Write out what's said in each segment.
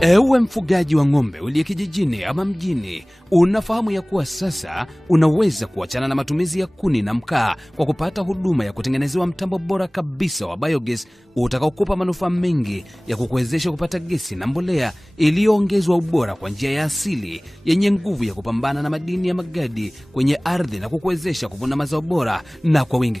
Ewe mfugaji wa ng'ombe uliye kijijini ama mjini, unafahamu ya kuwa sasa unaweza kuachana na matumizi ya kuni na mkaa kwa kupata huduma ya kutengenezewa mtambo bora kabisa wa biogas utakaokupa manufaa mengi ya kukuwezesha kupata gesi na mbolea iliyoongezwa ubora kwa njia ya asili yenye nguvu ya kupambana na madini ya magadi kwenye ardhi na kukuwezesha kuvuna mazao bora na kwa wingi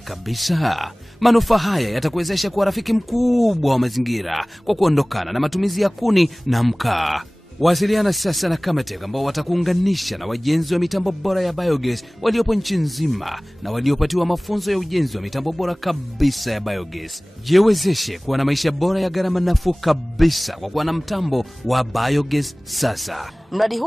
kabisa. Manufaa haya yatakuwezesha kuwa rafiki mkubwa wa mazingira kwa kuondokana na matumizi ya kuni na mkaa. Wasiliana sasa na Kamatek ambao watakuunganisha na wajenzi wa mitambo bora ya biogas waliopo nchi nzima na waliopatiwa mafunzo ya ujenzi wa mitambo bora kabisa ya biogas. Jiwezeshe kuwa na maisha bora ya gharama nafuu kabisa kwa kuwa na mtambo wa biogas sasa. Mradi huu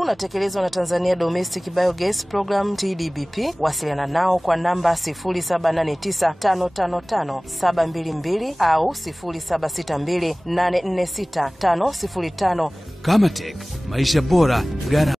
unatekelezwa na Tanzania Domestic Biogas Program TDBP. Wasiliana nao kwa namba 0789555722 au 0762846505. Kamatek, maisha bora gharama